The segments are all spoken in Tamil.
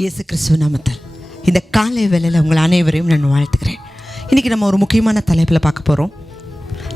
இயேசு கிறிஸ்துவ நாமத்தில். இந்த காலை வேலையில் உங்கள் அனைவரையும் நான் வாழ்த்துக்கிறேன் இன்றைக்கி நம்ம ஒரு முக்கியமான தலைப்பில் பார்க்க போகிறோம்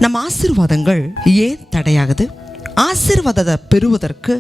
நம்ம ஆசீர்வாதங்கள் ஏன் தடையாகுது? ஆசீர்வாதத்தை பெறுவதற்கு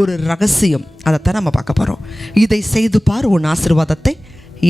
ஒரு ரகசியம் அதைத்தான் நம்ம பார்க்க போகிறோம் இதை செய்து பார் உன் ஆசீர்வாதத்தை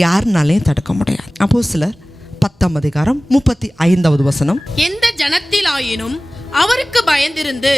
யாருனாலையும் தடுக்க முடியாது. அப்போ சிலர் பத்தாம் அதிகாரம் முப்பத்தி ஐந்தாவது வசனம். எந்த ஜனத்திலாயினும் அவருக்கு பயந்திருந்து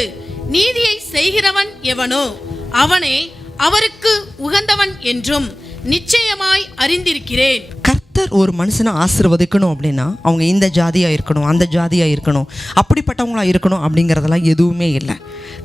நீதியை செய்கிறவன் எவனோ அவனே அவருக்கு உகந்தவன் என்றும் நிச்சயமாய் அறிந்திருக்கிறேன். கர்த்தர் ஒரு மனுஷனை ஆசிர்வதிக்கணும் அப்படின்னா அவங்க இந்த ஜாதியாக இருக்கணும் அந்த ஜாதியாக இருக்கணும் அப்படிப்பட்டவங்களாக இருக்கணும் அப்படிங்கிறதெல்லாம் எதுவுமே இல்லை.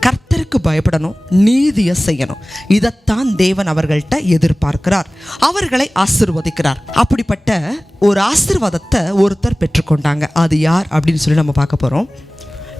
கர்த்தருக்கு பயப்படணும் நீதியை செய்யணும். இதைத்தான் தேவன் அவர்கள்ட்ட எதிர்பார்க்கிறார். அவர்களை ஆசிர்வதிக்கிறார். அப்படிப்பட்ட ஒரு ஆசிர்வாதத்தை ஒருத்தர் பெற்றுக்கொண்டாங்க. அது யார் அப்படின்னு சொல்லி நம்ம பார்க்க போகிறோம்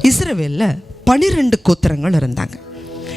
இஸ்ரவேலில் பனிரெண்டு கோத்திரங்கள் இருந்தாங்க.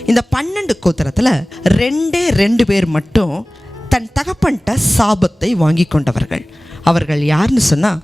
இந்த பன்னெண்டு கோத்திரத்தில் ரெண்டே ரெண்டு பேர் மட்டும் தன் தகப்பன்ட்ட சாபத்தை வாங்கி கொண்டவர்கள். அவர்கள் யாருன்னு சொன்னால்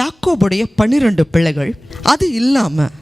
யாக்கோபுடைய பன்னிரெண்டு பிள்ளைகள் அது இல்லாமல்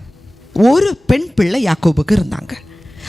ஒரு பெண் பிள்ளை யாக்கோபுக்கு இருந்தாங்க.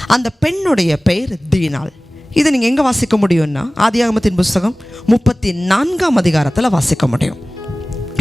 அந்த பெண்ணுடைய பெயர் தீனாள். இதை நீங்கள் எங்கே வாசிக்க முடியும்னா ஆதியாகமத்தின் புஸ்தகம் முப்பத்தி நான்காம் அதிகாரத்தில் வாசிக்க முடியும்.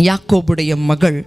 யாக்கோபுடைய மகள்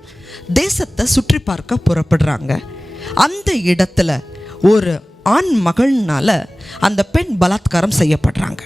தேசத்தை சுற்றி பார்க்க புறப்படுறாங்க. அந்த இடத்துல ஒரு ஆண் மகள்னால அந்த பெண் பலாத்காரம் செய்யப்படுறாங்க.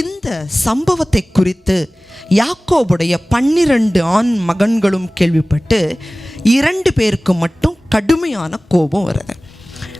இந்த சம்பவத்தை குறித்து யாக்கோபுடைய பன்னிரண்டு ஆண் மகன்களும் கேள்விப்பட்டு இரண்டு பேருக்கு மட்டும் கடுமையான கோபம் வருது.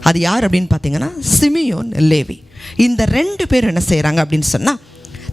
அது யார் அப்படின்னு பார்த்தீங்கன்னா சிமியோன் லேவி. இந்த ரெண்டு பேர் என்ன செய்கிறாங்க அப்படின்னு சொன்னால்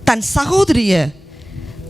தன் சகோதரியை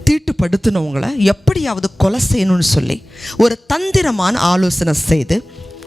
தீட்டுப்படுத்தினவங்களை எப்படியாவது கொலை செய்யணும்னு சொல்லி ஒரு தந்திரமான ஆலோசனை செய்து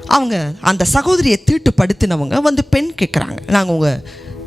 அவங்க அந்த சகோதரியை தீட்டுப்படுத்தினவங்க வந்து பெண் கேட்குறாங்க நாங்கள் உங்கள்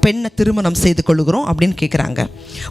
பெண்ணை திருமணம் செய்து கொள்கிறோம் அப்படின்னு கேட்குறாங்க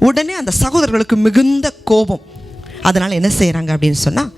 உடனே அந்த சகோதரர்களுக்கு மிகுந்த கோபம். அதனால் என்ன செய்கிறாங்க அப்படின்னு சொன்னால்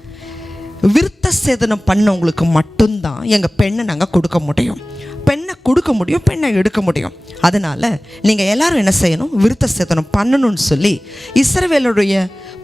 விருத்த சேதனம் பண்ணவங்களுக்கு மட்டும்தான் எங்கள் பெண்ணை நாங்கள் கொடுக்க முடியும். பெண்ணை கொடுக்க முடியும் பெண்ணை எடுக்க முடியும். அதனால் நீங்கள் எல்லோரும் என்ன செய்யணும்? விருத்த சேதனம் பண்ணணும்னு சொல்லி இஸ்ரவேலுடைய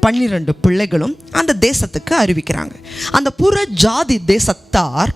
பன்னிரெண்டு பிள்ளைகளும் அந்த தேசத்துக்கு அறிவிக்கிறாங்க. அந்த புற ஜாதி தேசத்தார்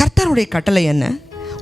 கர்த்தருடைய கட்டளை என்ன?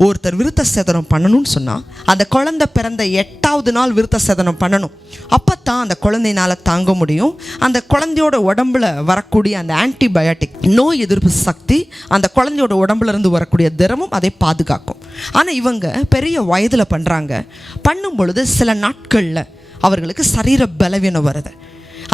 ஒருத்தர் விருத்த சேதனம் பண்ணணும்னு சொன்னால் அந்த குழந்தை பிறந்த எட்டாவது நாள் விருத்த சேதனம் பண்ணணும். அப்போ தான் அந்த குழந்தையினால் தாங்க முடியும். அந்த குழந்தையோட உடம்புல வரக்கூடிய அந்த ஆன்டிபயோட்டிக் நோய் எதிர்ப்பு சக்தி அந்த குழந்தையோட உடம்புலேருந்து வரக்கூடிய திரமும் அதை பாதுகாக்கும். ஆனால் இவங்க பெரிய வயதில் பண்ணுறாங்க பண்ணும் பொழுது சில நாட்களில் அவர்களுக்கு சரீர பலவீனம் வருது.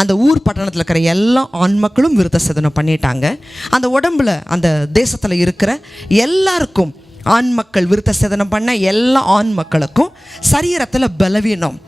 அந்த ஊர் பட்டணத்தில் இருக்கிற எல்லா ஆண் மக்களும் விருத்த சேதனம் பண்ணிட்டாங்க. அந்த உடம்புல அந்த தேசத்தில் இருக்கிற எல்லாருக்கும் ஆண் மக்கள் விருத்த சேதனம் பண்ண எல்லா ஆண் மக்களுக்கும் சரீரத்தில் பலவீனம்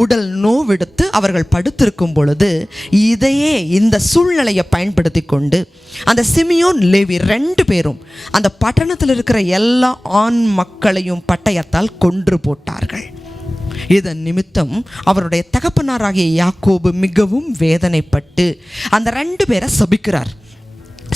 உடல் நோவெடுத்து அவர்கள் படுத்திருக்கும் பொழுது இதையே இந்த சூழ்நிலையை பயன்படுத்தி கொண்டு அந்த சிமியோன் லேவி ரெண்டு பேரும் அந்த பட்டணத்தில் இருக்கிற எல்லா ஆண் மக்களையும் பட்டயத்தால் கொன்று போட்டார்கள். இதன் நிமித்தம் அவருடைய தகப்பனாராகிய யாக்கோபு மிகவும் வேதனைப்பட்டு அந்த ரெண்டு பேரை சபிக்கிறார்.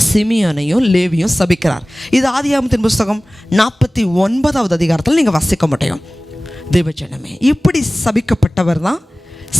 சிமியானையும் லேவியும் சபிக்கிறார். இது ஆதியாமத்தின் புஸ்தகம் நாற்பத்தி ஒன்பதாவது அதிகாரத்தில் நீங்கள் வாசிக்க முடியும். தேவஜனமே இப்படி சபிக்கப்பட்டவர் தான்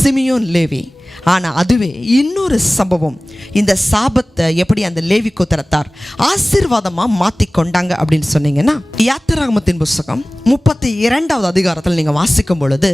சிமியோன் லேவி. ஆனால் அதுவே இன்னொரு சம்பவம். இந்த சாபத்தை எப்படி அந்த லேவி கோத்தரத்தார் ஆசீர்வாதமாக மாற்றி கொண்டாங்க அப்படின்னு சொன்னீங்கன்னா யாத்திராகமத்தின் புஸ்தகம் முப்பத்தி இரண்டாவது அதிகாரத்தில் நீங்கள் வாசிக்கும் பொழுது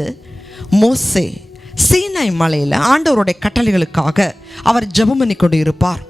மோசே சீனாய் மலையில் ஆண்டவருடைய கட்டளைகளுக்காக அவர் ஜபம் பண்ணி கொண்டு இருப்பார்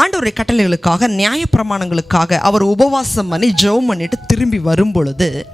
ஆண்டவருடைய கட்டளைகளுக்காக நியாயப்பிரமாணங்களுக்காக அவர் உபவாசம் பண்ணி ஜெபம் பண்ணிட்டு திரும்பி வரும் பொழுது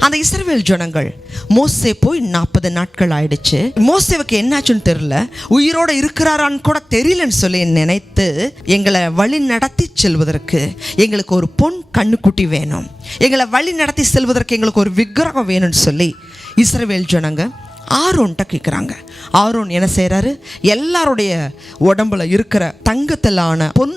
அந்த இஸ்ரவேல் ஜனங்கள் மோசே போய் நாற்பது நாட்கள் ஆயிடுச்சு. மோசேவுக்கு என்னாச்சுன்னு தெரியல. உயிரோட இருக்கிறாரான்னு கூட தெரியலன்னு சொல்லி நினைத்து எங்களை வழி நடத்தி செல்வதற்கு எங்களுக்கு ஒரு பொன் கண்ணுக்குட்டி வேணும். எங்களை வழி நடத்தி செல்வதற்கு எங்களுக்கு ஒரு விக்கிரகம் வேணும்னு சொல்லி இஸ்ரேல் ஜனங்க ஆரோன்ட்ட கேட்குறாங்க ஆரோன் என்ன செய்கிறாரு எல்லாருடைய உடம்புல இருக்கிற தங்கத்திலான பொன்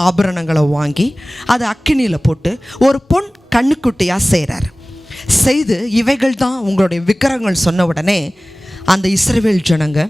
ஆபரணங்களை வாங்கி அதை அக்கினியில் போட்டு ஒரு பொன் கண்ணுக்குட்டியாக செய்கிறாரு செய்து இவைகள் தான் உங்களுடைய விக்கிரகங்கள் சொன்ன உடனே அந்த இஸ்ரவேல் ஜனங்க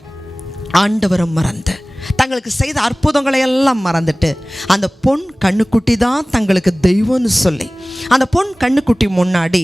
ஆண்டவரை மறந்து தங்களுக்கு செய்த அற்புதங்களை எல்லாம் மறந்துட்டு அந்த பொன் கண்ணுக்குட்டி தான் தங்களுக்கு தெய்வம்னு சொல்லி அந்த பொன் கண்ணுக்குட்டி முன்னாடி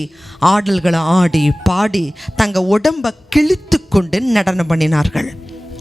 ஆடல்களை ஆடி பாடி தங்க உடம்பை கிழித்து கொண்டு நடனம் பண்ணினார்கள்.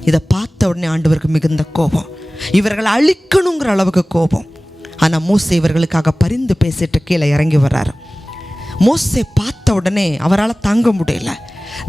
இதை பார்த்த உடனே ஆண்டவருக்கு மிகுந்த கோபம். இவர்களை அழிக்கணுங்கிற அளவுக்கு கோபம். ஆனால் மூசை இவர்களுக்காக பரிந்து பேசிட்டு கீழே இறங்கி வர்றாரு. மோசே பார்த்த உடனே அவரால் தாங்க முடியல.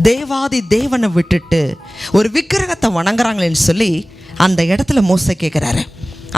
தேவாதி தேவனை விட்டுட்டு ஒரு விக்கிரகத்தை வணங்குறாங்களேன்னு சொல்லி அந்த இடத்துல மோச கேட்குறாரு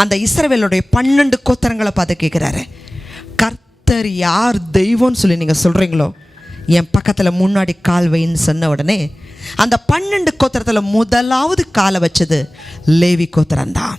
அந்த இஸ்ரவேலுடைய பன்னெண்டு கோத்தரங்களை பார்த்து கேட்குறாரு கர்த்தர் யார் தெய்வம்னு சொல்லி நீங்கள் சொல்கிறீங்களோ என் பக்கத்தில் முன்னாடி கால் வைன்னு சொன்ன உடனே அந்த பன்னெண்டு கோத்திரத்தில் முதலாவது காலை வச்சது லேவி கோத்திரம்தான்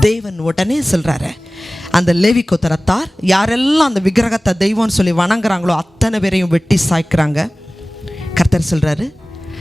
தேவன் உடனே சொல்கிறாரு அந்த லேவி கோத்திரத்தார் யாரெல்லாம் அந்த விக்கிரகத்தை தெய்வம்னு சொல்லி வணங்குறாங்களோ அத்தனை பேரையும் வெட்டி சாய்க்கிறாங்க. கர்த்தர் சொல்கிறாரு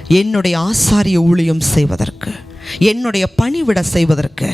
என்னுடைய ஆசாரிய ஊழியம் செய்வதற்கு. என்னுடைய பணிவிட செய்வதற்கு.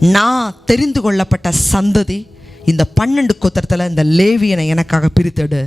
நான் தெரிந்து கொள்ளப்பட்ட சந்ததி இந்த பன்னெண்டு கோத்திரத்தில் இந்த லேவியனை எனக்காக பிரித்தெடு.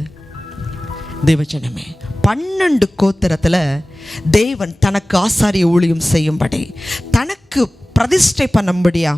தேவஜனமே பன்னெண்டு கோத்திரத்தில் தேவன் தனக்கு ஆசாரிய ஊழியம் செய்யும்படி தனக்கு பிரதிஷ்டை பண்ணும்படியா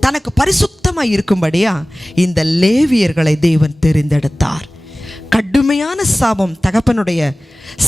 தனக்கு பரிசுத்தமாக இருக்கும்படியா இந்த லேவியர்களை தேவன் தெரிந்தெடுத்தார். கடுமையான சாபம் தகப்பனுடைய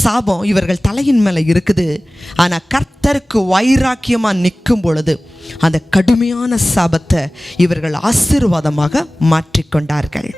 சாபம் இவர்கள் தலையின் மேலே இருக்குது. ஆனால் கர்த்தருக்கு வைராக்கியமாக நிற்கும் பொழுது அந்த கடுமையான சாபத்தை இவர்கள் ஆசீர்வாதமாக மாற்றிக்கொண்டார்கள்.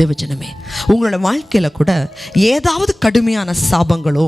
தேவஜனமே உங்களோட வாழ்க்கையில் கூட ஏதாவது கடுமையான சாபங்களோ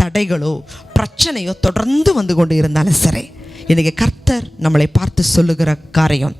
தடைகளோ பிரச்சனையோ தொடர்ந்து வந்து கொண்டு இருந்தாலும் சரி இன்றைக்கி கர்த்தர் நம்மளை பார்த்து சொல்லுகிற காரியம்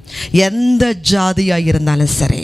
எந்த ஜாதியாக இருந்தாலும் சரி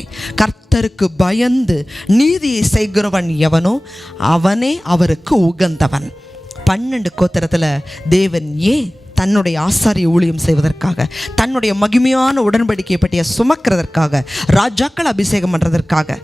கர்த்தருக்கு பயந்து நீதியை செய்கிறவன் எவனோ அவனே அவருக்கு உகந்தவன். பன்னெண்டு கோத்திரத்தில் தேவன் ஏன் தன்னுடைய ஆசாரிய ஊழியம் செய்வதற்காக தன்னுடைய மகிமையான உடன்படிக்கை பற்றிய சுமக்கிறதற்காக ராஜாக்கள் அபிஷேகம் பண்ணுறதற்காக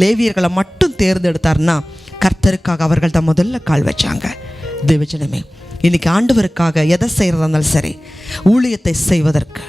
லேவியர்களை மட்டும் தேர்ந்தெடுத்தார்னா கர்த்தருக்காக அவர்கள் தான் முதல்ல கால் வச்சாங்க. தேவஜனமே இன்னைக்கு ஆண்டவருக்காக எதை செய்கிறதா இருந்தாலும் சரி ஊழியத்தை செய்வதற்கு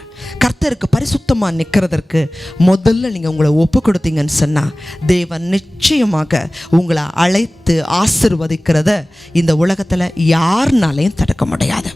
கர்த்தருக்கு பரிசுத்தமாக நிற்கிறதற்கு முதல்ல நீங்கள் உங்களை ஒப்பு கொடுத்தீங்கன்னு சொன்னால் தேவன் நிச்சயமாக உங்களை அழைத்து ஆசிர்வதிக்கிறத இந்த உலகத்தில் யாருனாலையும் தடுக்க முடியாது.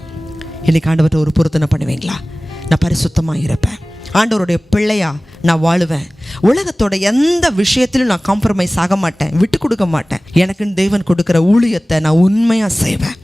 இன்னைக்கு ஆண்டவர்கிட்ட ஒரு பொருத்தனை பண்ணுவீங்களா? நான் பரிசுத்தமாக இருப்பேன். ஆண்டவருடைய பிள்ளையா நான் வாழுவேன். உலகத்தோட எந்த விஷயத்திலும் நான் காம்ப்ரமைஸ் ஆக மாட்டேன் விட்டு கொடுக்க மாட்டேன். எனக்குன்னு தேவன் கொடுக்குற ஊழியத்தை நான் உண்மையாக செய்வேன்.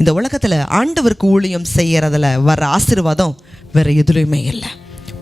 இந்த உலகத்தில் ஆண்டவருக்கு ஊழியம் செய்கிறதுல வர ஆசீர்வாதம் வேறு எதுலையுமே இல்லை.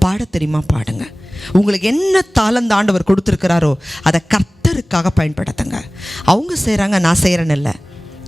பாட தெரியுமா? பாடுங்க. உங்களுக்கு என்ன தாளந்த ஆண்டவர் கொடுத்துருக்கிறாரோ அதை கர்த்தருக்காக பயன்படுத்துங்க. அவங்க செய்கிறாங்க நான் செய்கிறேன்னு இல்லை.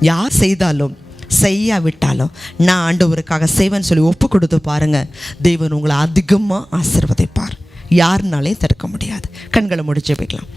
யார் செய்தாலும் செய்யாவிட்டாலும் நான் ஆண்டவருக்காக செய்வேன்னு சொல்லி ஒப்பு கொடுத்து பாருங்கள் தேவன் உங்களை அதிகமாக ஆசிர்வதிப்பார். யாருனாலையும் தடுக்க முடியாது. கண்களை முடிச்சு போய்க்கலாம்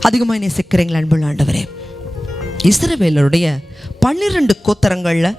அதிகமாக என்னை சிக்கிறீங்களா அன்புள்ள ஆண்டவரே? இஸ்ரவேலருடைய பன்னிரண்டு கோத்தரங்களில்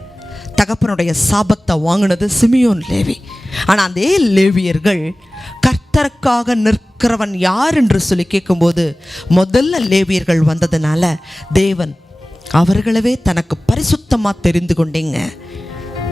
தகப்பனுடைய சாபத்தை வாங்கினது சிமியோன் லேவி. ஆனால் அதே லேவியர்கள் கர்த்தருக்காக நிற்கிறவன் யார் என்று சொல்லி கேட்கும்போது முதல்ல லேவியர்கள் வந்ததுனால தேவன் அவர்களவே தனக்கு பரிசுத்தமாக தெரிந்து கொண்டீங்க.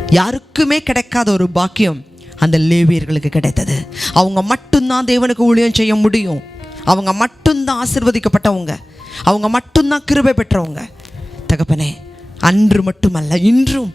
யாருக்குமே கிடைக்காத ஒரு பாக்கியம் அந்த லேவியர்களுக்கு கிடைத்தது. அவங்க மட்டும்தான் தேவனுக்கு ஊழியம் செய்ய முடியும். அவங்க மட்டும்தான் ஆசிர்வதிக்கப்பட்டவங்க. அவங்க மட்டும்தான் கிருபை பெற்றவங்க. தகப்பனே அன்று மட்டுமல்ல இன்றும்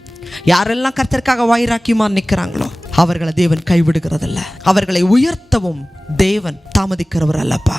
யாரெல்லாம் கர்த்தருக்காக வாயிராக்கியுமா நிற்கிறாங்களோ அவர்களை தேவன் கைவிடுகிறதில்ல. அவர்களை உயர்த்தவும் தேவன் தாமதிக்கிறவர் அல்லப்பா.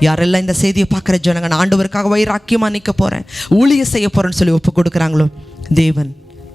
யாரெல்லாம் இந்த செய்தியை பார்க்குற ஜனங்க நான் ஆண்டவருக்காக வைராக்கியமாக நிற்க போகிறேன் ஊழிய செய்ய போகிறேன்னு சொல்லி ஒப்பு கொடுக்குறாங்களோ தேவன்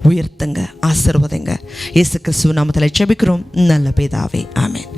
உயர்த்துங்க ஆசிர்வதைங்க. இயேசு கிறிஸ்துவ நாமத்தில் ஜெபிக்கிறோம். நல்ல பேதாவே ஆமென்.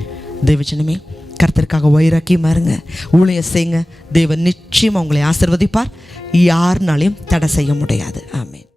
தேவஜனமே கருத்திற்காக வைராக்கியமா இருங்க ஊழிய செய்யுங்க. தேவன் நிச்சயம் உங்களை ஆசிர்வதிப்பார். யாருனாலையும் தடை செய்ய முடியாது. ஆமேன்.